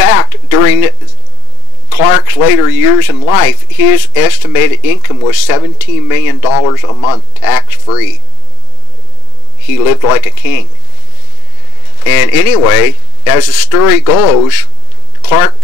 fact, during Clark's later years in life, his estimated income was $17 million a month tax free. He lived like a king. And anyway, as the story goes, Clark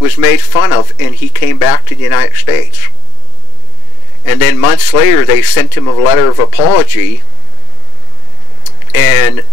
was made fun of and he came back to the United States. And then months later, they sent him a letter of apology and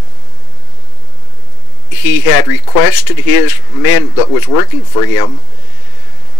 he had requested his men that was working for him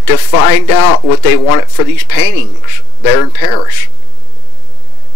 to find out what they wanted for these paintings there in Paris.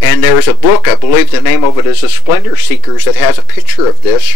And there's a book, I believe the name of it is The Splendor Seekers, that has a picture of this,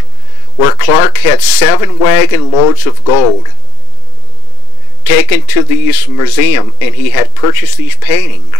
where Clark had seven wagon loads of gold taken to this museum and he had purchased these paintings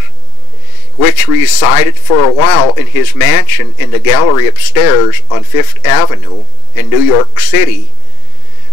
which resided for a while in his mansion in the gallery upstairs on Fifth Avenue in New York City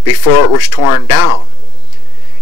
before it was torn down.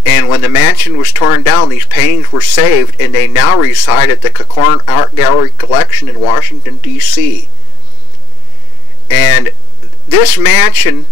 And when the mansion was torn down, these paintings were saved and they now reside at the Corcoran Art Gallery collection in Washington, D.C. And this mansion,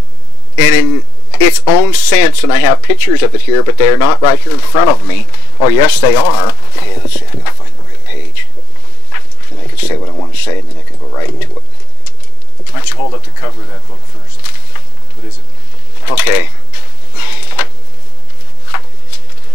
and in its own sense, and I have pictures of it here, but they are not right here in front of me. Oh, yes, they are. Okay, let's see. I gotta find the right page. And I can say what I want to say, and then I can go right into it. Why don't you hold up the cover of that book first? What is it? Okay.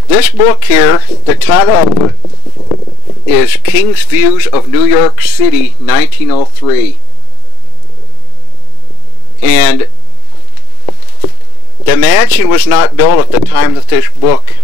This book here, the title of it is King's Views of New York City, 1903. And the mansion was not built at the time that this book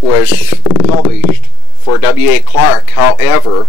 was published for W.A. Clark. However,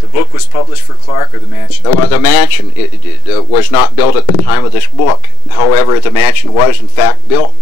The book was published for Clark or the mansion? well, the mansion it, it, uh, was not built at the time of this book. However, the mansion was in fact built.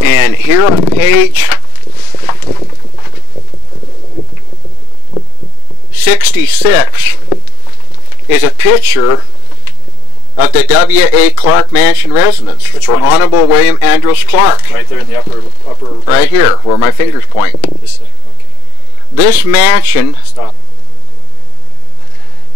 And here on page 66 is a picture of the W.A. Clark Mansion residence Which for? Honorable William Andrews Clark. Right there in the upper upper Right here, where my fingers point. This thing. Okay. This mansion Stop.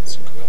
It's incredible.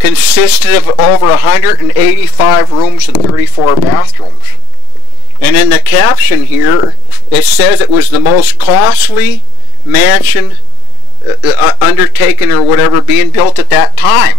Consisted of over 185 rooms and 34 bathrooms. And in the caption here, it says it was the most costly mansion uh, uh, undertaken or whatever being built at that time.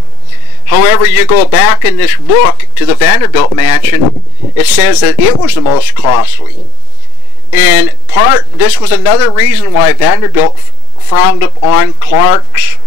However, you go back in this book to the Vanderbilt mansion, it says that it was the most costly. And part this was another reason why Vanderbilt frowned upon Clark's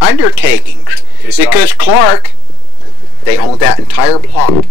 undertakings Stop. because Clark, they owned that entire block.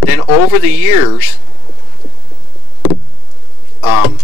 Then over the years, um,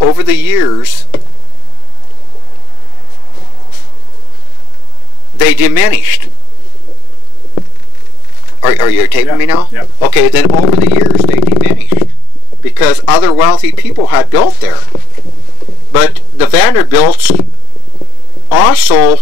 over the years, they diminished. Are, are you taping Yeah, me now? yeah. Okay, then over the years they diminished because other wealthy people had built there. But the Vanderbilts also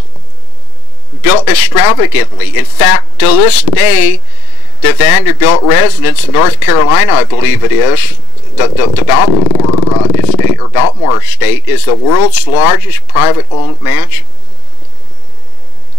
built extravagantly. In fact, to this day, the Vanderbilt residence in North Carolina, I believe it is, the, the, the Baltimore uh, estate, or Baltimore estate, is the world's largest private-owned mansion.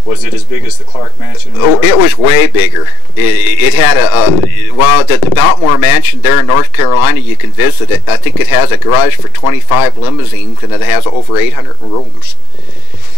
Was it as big as the Clark Mansion? Oh, it was way bigger. It, it had a, a well, the, the Baltimore Mansion there in North Carolina. You can visit it. I think it has a garage for 25 limousines, and it has over 800 rooms.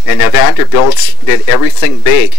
And the Vanderbilts did everything big,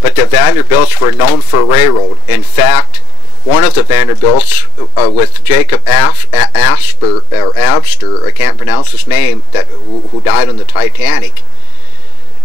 but the Vanderbilts were known for railroad. In fact, one of the Vanderbilts, uh, with Jacob Af, Asper or Abster, I can't pronounce his name, that who, who died on the Titanic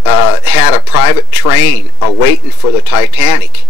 uh, had a private train a waiting for the Titanic.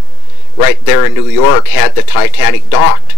Right there in New York had the Titanic docked.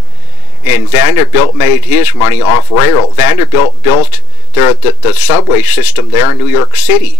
And Vanderbilt made his money off rail. Vanderbilt built their, the, the subway system there in New York City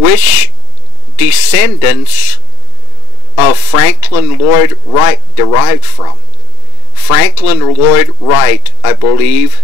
which descendants of Franklin Lloyd Wright derived from Franklin Lloyd Wright I believe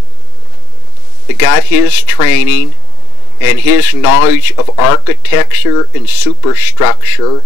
got his training and his knowledge of architecture and superstructure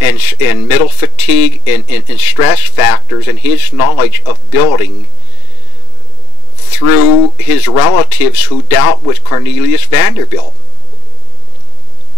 and, and metal fatigue and, and, and stress factors and his knowledge of building through his relatives who dealt with Cornelius Vanderbilt.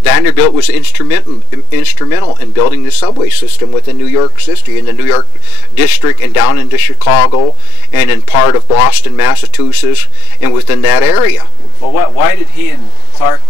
Vanderbilt was instrumental instrumental in building the subway system within New York City, in the New York district, and down into Chicago, and in part of Boston, Massachusetts, and within that area. Well, what, why did he and Clark?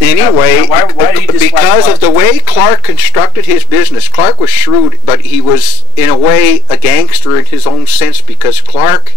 Anyway, why- why did he dislike because of the way Clark constructed his business, Clark was shrewd, but he was in a way a gangster in his own sense because Clark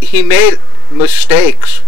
he made mistakes.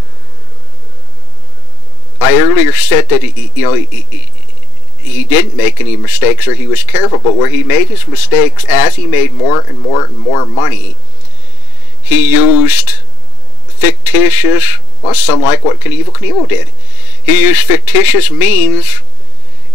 I earlier said that he, you know, he, he, didn't make any mistakes or he was careful, but where he made his mistakes, as he made more and more and more money, he used fictitious, well, some like what Knievel Knievel did. He used fictitious means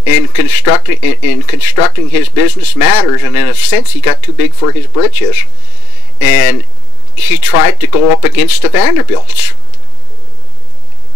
in constructing in, in constructing his business matters, and in a sense, he got too big for his britches, and he tried to go up against the Vanderbilts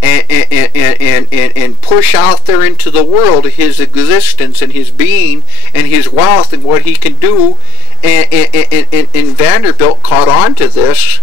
and, and, and, and, and, push out there into the world his existence and his being and his wealth and what he can do. And, and, and, and, and Vanderbilt caught on to this.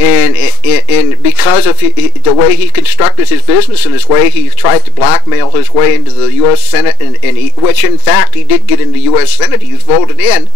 And, and, and because of he- the way he constructed his business and his way he tried to blackmail his way into the U.S. Senate, and, and he, which in fact he did get into the U.S. Senate, he was voted in,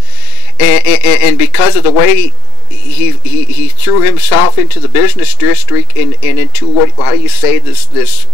and, and, and because of the way he, he he threw himself into the business district and, and into what how do you say this this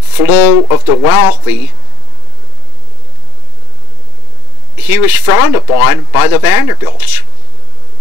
flow of the wealthy he was frowned upon by the Vanderbilts.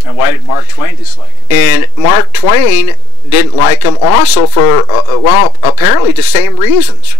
And why did Mark Twain dislike him? and Mark Twain didn't like him also for uh, uh, well apparently the same reasons.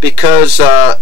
Because uh,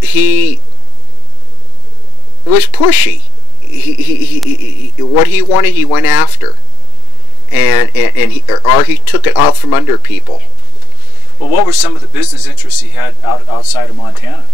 he was pushy he, he, he, what he wanted he went after and and, and he or he took it out from under people Well, what were some of the business interests he had out outside of Montana?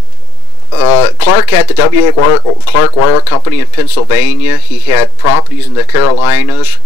uh, Clark had the W.A. Clark Wire Company in Pennsylvania. He had properties in the Carolinas.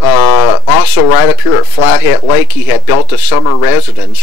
Uh, also, right up here at Flathead Lake, he had built a summer residence,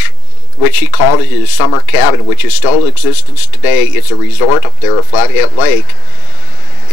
which he called his summer cabin, which is still in existence today. It's a resort up there at Flathead Lake.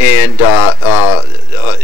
And uh, uh, uh,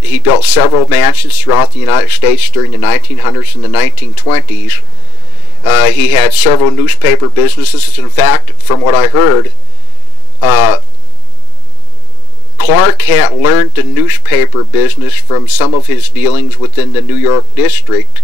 he built several mansions throughout the United States during the 1900s and the 1920s. Uh, he had several newspaper businesses. In fact, from what I heard, uh, Clark had learned the newspaper business from some of his dealings within the New York district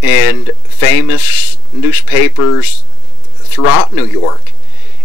and famous newspapers throughout New York.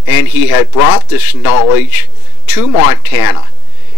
And he had brought this knowledge to Montana.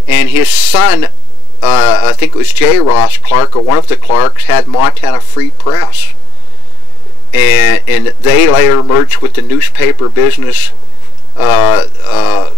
And his son, uh, I think it was J. Ross Clark, or one of the Clarks, had Montana Free Press and and they later merged with the newspaper business, uh, uh,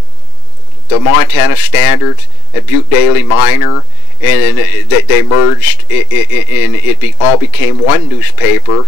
the Montana Standard, and Butte Daily Miner, and then they, merged, and it all became one newspaper.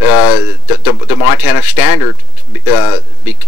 Uh, the, the the Montana Standard, uh,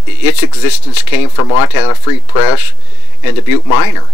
its existence came from Montana Free Press and the Butte Miner.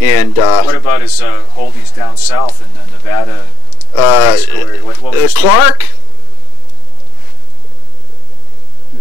And uh, What about his uh, holdings down south in the Nevada uh, area? What, what was Uh, Clark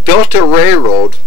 built a railroad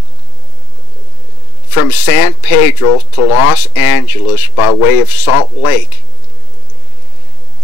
from San Pedro to Los Angeles by way of Salt Lake.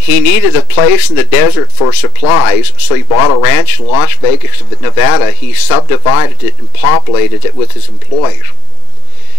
He needed a place in the desert for supplies, so he bought a ranch in Las Vegas, Nevada. He subdivided it and populated it with his employees.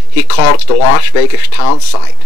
He called it the Las Vegas Town Site.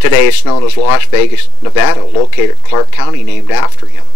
Today it's known as Las Vegas, Nevada, located in Clark County, named after him.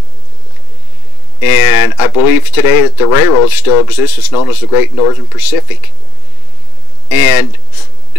And I believe today that the railroad still exists. It's known as the Great Northern Pacific. And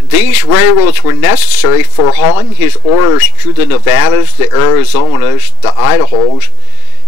these railroads were necessary for hauling his orders through the Nevadas, the Arizonas, the Idahos,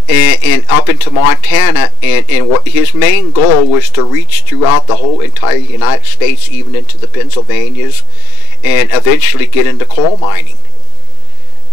and, and up into Montana. And, and what his main goal was to reach throughout the whole entire United States, even into the Pennsylvanias, and eventually get into coal mining.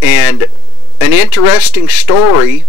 And an interesting story,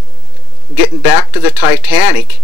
getting back to the Titanic,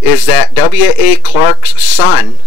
is that W.A. Clark's son,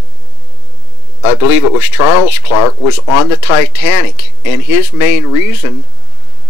I believe it was Charles Clark, was on the Titanic, and his main reason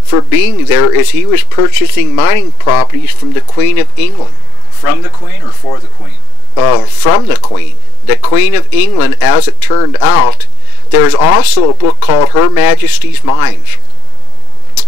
for being there is he was purchasing mining properties from the Queen of England. From the Queen or for the Queen? Uh, from the Queen. The Queen of England, as it turned out, there's also a book called Her Majesty's Mines,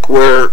where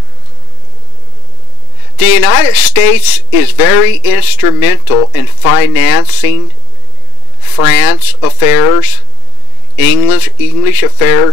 The United States is very instrumental in financing France affairs, English English affairs,